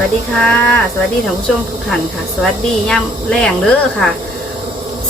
วัสดีค่ะ สวัสดีท่านผู้ชมทุกท่านค่ะ สวัสดีย่ำแรงเด้อค่ะ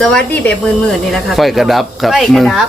สวัสดีแบบมื่นๆนี่แหละค่ะไฟกระดับครับไฟกระดับ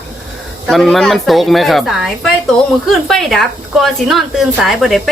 มันมันมันตกไหมครับฟสายไฟตกมือขึ้นไฟดับก่อนสินอนตื่นสายบ่ได้ไป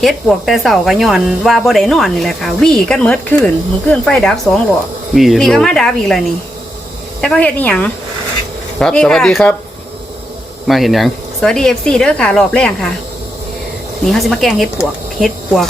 เฮ็ดปวกแต่เสาก็ย้อนว่าบ่ได้นอนนี่แหละค่ะวี่กันเมิดคืนมือขึ้นไฟดับสองบ่วีนี่ลูก็กมาดับอีกแล้วนี่แล้วก็เฮ็ดอีหยังครับนี่สค่ะวัสดีครับ มาเห็นหยังสวัสดี FC เด้อค่ะรอบแรกค่ะ นี่เขาสิมาแกงเฮ็ดปวกเฮ็ดปวก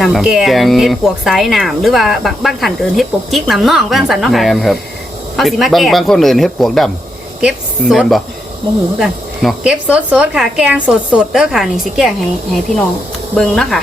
น้ำแกงเฮ็ดปวกสายน้ำหรือว่าบางบางท่านเกินเฮ็ดปวกจิกน้ำน่องบางสันเนาะแมค่ะนครับเขาสิมาบางแกงบางคนอื่นเฮ็ดปวกดำ เก็บสแมดนบ่โมโหคือกันเนาะ เก็บสดสดๆค่ะ แกงสดสดๆเด้อค่ะนี่สิแกงให้ให้พี่น้องเบิ่งเนาะค่ะ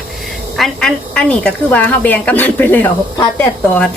อันอันอันนี้ก็คือว่าเฮาแบ่งกำนันไปแล้วค่าแต่ตอด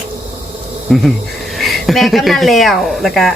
แบ่งกำนันแล้วแล้วก็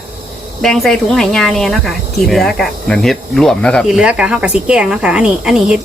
แบ่งใส่ถุงไหยาเนี่ยเนาะค่ะที่เหลือก็นั่นเฮ็ดร่วมนะครับ ที่เหลือก็เฮาก็สิแกงเนาะค่ะ อันนี้ อันนี้เฮ็ด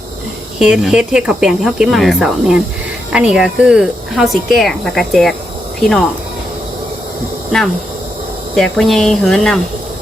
เฮ็ดอืมเฮ็ดเฮ็ดข้าวแป้งที่เฮาเก็บมาแม่น เมื่อเช้าแม่น อันนี้ก็คือเฮาสิแกงแล้วก็แจกพี่น้องนํแจกพ่อใหญ่เหินนํ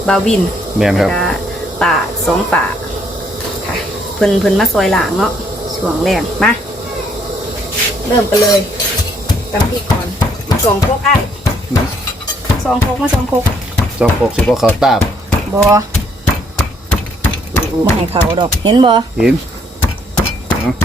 บาววินแมนครับ แล้วก็ป่าสองป่าค่ะ เพิ่นเพิ่นมาซอยหลางเนาะช่วงแรกมาเริ่มกันเลยตำพริกก่อนมาสองโคกไอ้ายสองโคกมาสองโคกจอมปกสิบ่เขาตาบบอมาให้เขาดอกเห็นบอเห็นเนาะ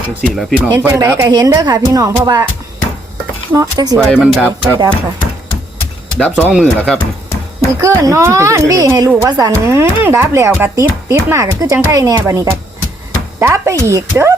จังสี่แล้วพี่น้องเห็นจังใดดับ ก็เห็นเด้อค่ะพี่น้องเพราะว่าเนาะจังสิว่าไฟมันจังใดับครับไฟดับค่ะดับสองมือแล้วครับ มือขึ้นนอนบี้ให้ลูกว่าสันดับแล้วก็ติดติดมากก็คือจังไข่แน่บัดนี้ก็ดับไปอีกเด้อ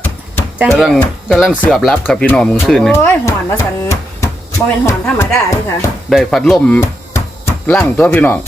จังกำลังกำลังเสือบรับครับพี่น้องมึงขึ้นนี่โอ้ยหอนว่าสันบ่เป็นหอนธรรมดาเดิค่ะได้พัดลมล่างตัวพี่น้อง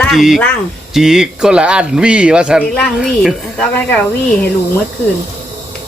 ล่างจีก ล่าง จีกก็ละอันวี่ว่าซั่น อีกล่างวี่ต่อไปก็เอาวี่ให้ลูกเมื่อคืน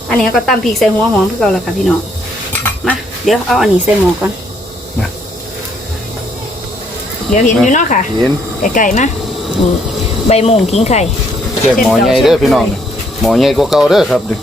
อันนี้ก็ตำพริกใส่หัวหอมเพื่อเก่าแล้วค่ะพี่น้องมาเดี๋ยวเอาอันนี้ใส่หม้อก่อนมา เดี๋ยวเห็นอยู่เนาะค่ะเห็นไก่ๆมานี่ใบโมงขิงไข่แก้หมอใหญ่เด้อพี่น้องนี่หมอใหญ่กว่าเก่าเด้อครับนี่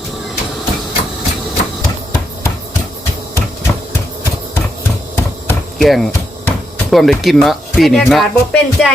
แกงเพิ่มได้กินเนาะปีบรนี้รยาเนาะกาศบ่เป็นใจ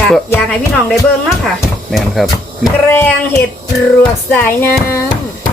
กะเพื่ออยากให้พี่น้องได้เบิ่งเนาะค่ะแม่นครับ แกรงเห็ดปลวกสายน้ำ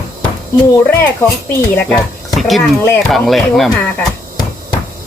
หมู่แรกของปีแล้วก็สิคกินรั้งแรกคขรั้องงแรปีกหกนำ ห้าค่ะ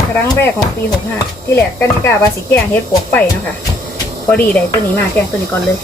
ครั้งแรกของปีหกห้าที่แรกกันกาว่าสิแกงเห็ดปวกไฟเนาะค่ะพอดีได้ตัวนี้มาแกงตัวนี้ก่อนเลย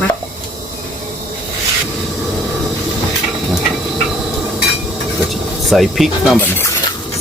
มาก็สิใส่พริกน้ำบัดนี้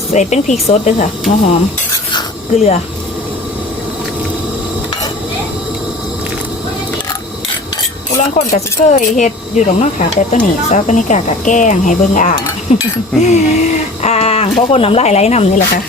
ใส่เป็นพริกสดด้วยค่ะหัวหอมเกลือ ผู้ลางคนก็สิเคยเฮ็ดอยู่ดอกเนาะค่ะ แต่ตัวนี้ซาวกันิกากับแกงให้เบิ่งอ่าง อ่างเพราะคนน้ำลายไหลน้ำนี่แหละค่ะ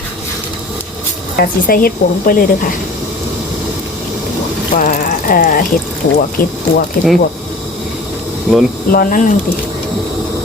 กะสิใส่เห็ดปวกลงไปเลยเด้อค่ะว่าเอ่อเห็ดปวกเห็ดปวกเห็ดปวกล้น ร้อนนั่นนึงติ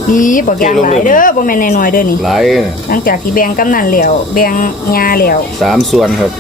อีบอกอย่างหลายเด้อบ่แม่นน้อยๆเด้อนี่ หลายหลังจากที่แบ่งกำนันแล้วแบ่งยาแล้ว สามส่วนครับ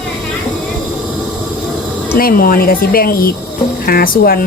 ในหมอนี่ก็สิแบ่งอีกหาส่วน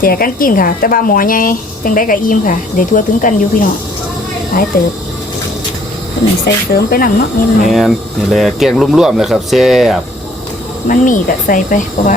แจกกันกินค่ะ แต่ว่าหมอใหญ่จังได้ก็อิ่มค่ะได้ทั่วถึงกันอยู่พี่น้องหลายเติบตัวนี้ใส่เสริมไปนำเนาะนิดหน่แมอยนนี่แหละแกงร่วมๆเลยครับแซ่บมันมีก็ใส่ไปเพราะว่า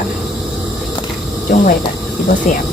จงไว้ก็สิบ่เสียบ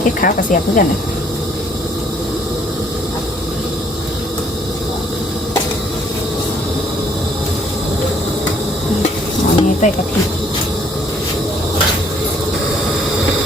เฮ็ดขาวก็เสียบคือกันนะหมอใหญ่ใส่กะทิ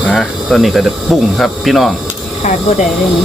นะ ตอนนี้ก็จะปรุงครับ พี่น้องขาดบ่ได้เลยนี่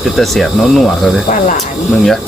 เป็นตะเสียบเนาะนัวๆครับเลยปลาหลานี่มึงเนี่ย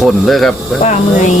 คนๆเลยครับปลาเมื่อย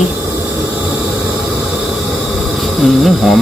อืมหอม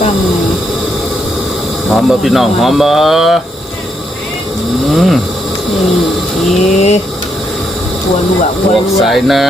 ปลาเมื่อยหอมบ่พี่น้องหอมบ่อืมนี่เอ๊ะวัวรัวบวัววกรัวสายน้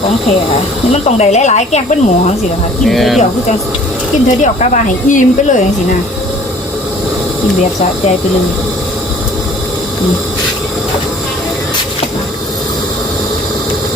ของแท้นี่มันต้องได้หลายๆแกงเป็นหมูจังซี่ล่ะค่ะกินเธอแม่นเดียวคือจังกินเธอเดียวกะว่าให้อิ่มไปเลยจังซี่นะ กินแบบสะใจไปเลยนี่ำ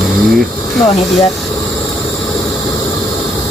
อือรอให้เดือด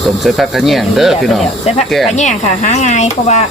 ต้มใส่ผักขะแยงเด้อพี่น้องใส่ผักแกงกระแยงค่ะ หาง่ายเพราะว่า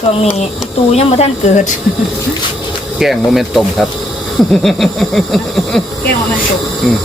ช่วงนี้อีตูยังบ่ทันเกิด แกงบ่แม่นต้มครับ แกงว่ามันสุกอืม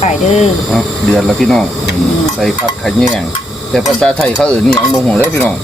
ไปเด้อเอาเดือดแล้วพี่น้องอืมใส่ผักขะแยงแต่ภาษาไทยเขาเอื่นนี่ยังบ่ฮู้เด้อพี่น้อง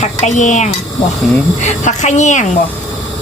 ผักกระแยงบ่อืมผักขะแยงบ่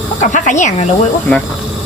เขากับผักขะแยงน่ะเด้อเว้ยโอ๊ยนะ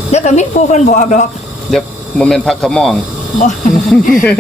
เดี๋ยวก็มีผู้เพิ่นบอกดอกเดี๋ยวบ่แม่นพักขะม่อง บ่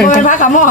บ่เป็นพักขะหม้อ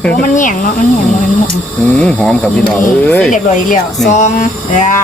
เพราะมันแหง่งเนาะมันแหง่งมันหมองอืมหอมครับพี่น้องเอ้ย เรียบร้อยอีกแล้วซองอ่า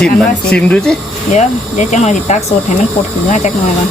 ชิมมันชิมดูสิเดี๋ยวเดี๋ยวจังหน่อยสิตักสดให้มันปดขึ้นมาจักหน่อยก่อน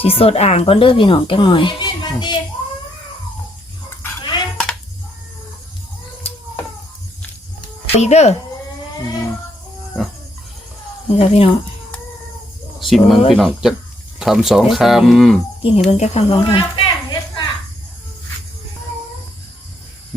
สิสดอ่างก่อนเด้อพี่น้องจักหน่อย อีกเด้ออนี่ค่ะพี่น้องชิมมันพี่น้องจะทำสองคกินให้เบิ่งแค่คำสองคำำ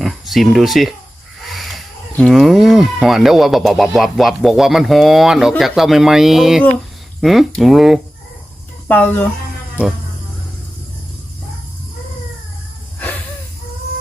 อะชิมดูสิอืมหอนเดี๋ยวว่าบับบับบับบับบับบอกว่ามันหอนออกจากเต้าใหม่ๆอืมผมรู้ เปล่าอยู่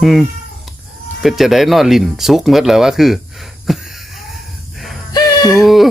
อืมเป็นจะได้นอนลิ้นสุกเมดแล้วว่าคืออู้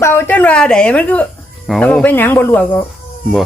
เปล่าจนว่าไดมันคือเอาถ้าบ่เป็นหยังบ่ลวกก็บ่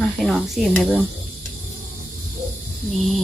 มาพี่น้องซิมให้เบิ่งนี่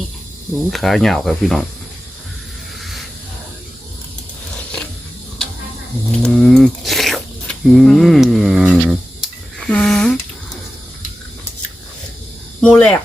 อู้ขาเหยาวครับพี่น้องอืมอืมอืมหมูแหลก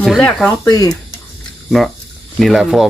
หมูแหลกของปีเนาะนี่แหละพอ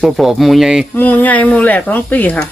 พอพอหมูใหญ่หมูใหญ่หมูแหลกของปีค่ะ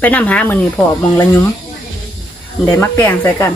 ไปนำหามื้อนี้พอมองละยุ้มได้มาแกงใส่กัน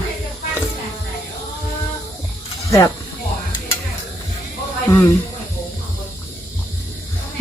แบบอืม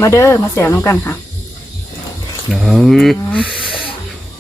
มาเด้อมาเสียน้ำกันค่ะเออ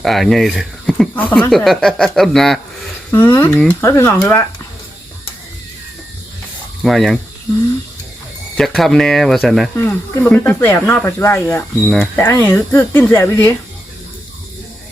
อ่าใหญ่เถอะเอาคำนั้นเลยนะอืมแล้วพี่น้องคือว่ามาหยังจะคำแน่ว่าสันนะอืมกินบ่เป็นตาแสบเนอกปัจจุบันอยู่แล้วนะแต่อันนี้คือกินแสบอีหลีเ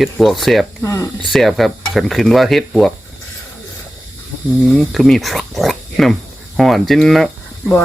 ฮ็ดปวกแสบอืมแสบครับขันขึ้นว่าเฮ็ดปวกอืมคือมีน้ำห่อนจิ้นนะบ่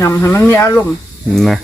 งำให้มันมีอารมณ์นะ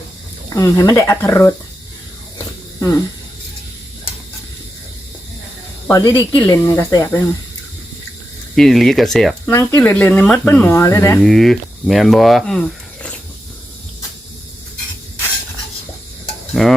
อืมให้มันได้อัตรสอืมพอดีๆกินเล่นนี่ก็แสบเลยอีหลีก็แสบนั่งกินเล่นๆนี่มดเป็นหมอเลยนะออแม่นบ่อืมเอา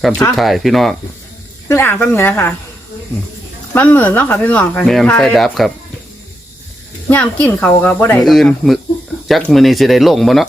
คำสุดท้ายพี่น้อง คืออ่างเป็นไงค่ะ มันเหมือนเนาะค่ะพี่น้องค่ะแม่นไฟดับครับย่ามกินเขาก็บ่ได้มืออื่นมือจักมือนี้สิได้ลงบ่เนาะ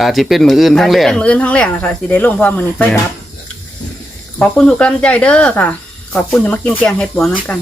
อาจสิเป็นมืออื่นทั้ทั้งงแรแรกกมื้ออื่นทั้งแรกนะคะสิได้ลงเพราะมื้อนี้ไฟแม่นดับ ขอบคุณทุกกำลังใจเด้อค่ะ ขอบคุณที่มากินแกงเห็ดบวงน้ำกัน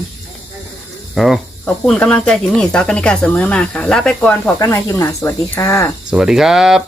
เอาขขอบคุณกำลังใจที่มีสาวกันิกาเสมอมาค่ะลาไปก่อนพอกันใหม่ทีมหน้าสวัสดีค่ะ สวัสดีครับ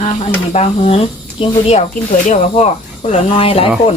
อ้าวอันนี้บางหืนกินผู้เดียวกินถ้วยเดียวกับพ่อ คนละน้อยหลายคน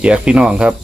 แจกพี่น้องครับ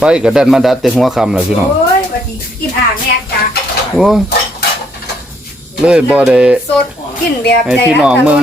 ไปกับดันมาดัดแต่หัวคำเลยพี่น้องโอ้ยวันนี้กินอ่างแน่จ้ะโอ้ยเลยบ่ได้สดกินแบบให้พี่น้องเมือง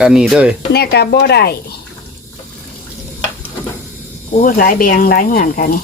อันนี้เด้อแน่กะบ่ได้อู้หลายแบงหลายเหงือนค่ะนี่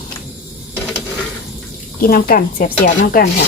กินน้ำกันเสียบๆน้ำกันค่ะ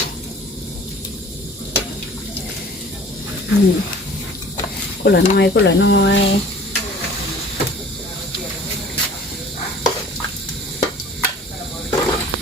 อืมคนละน้อยคนละน้อย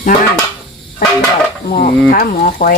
นั่นไปแบบหมอข้าหมอคอย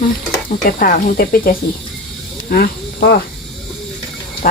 อืมมันแต่ผ่าเห็นแต่เป็นจะสิอะพ่อไป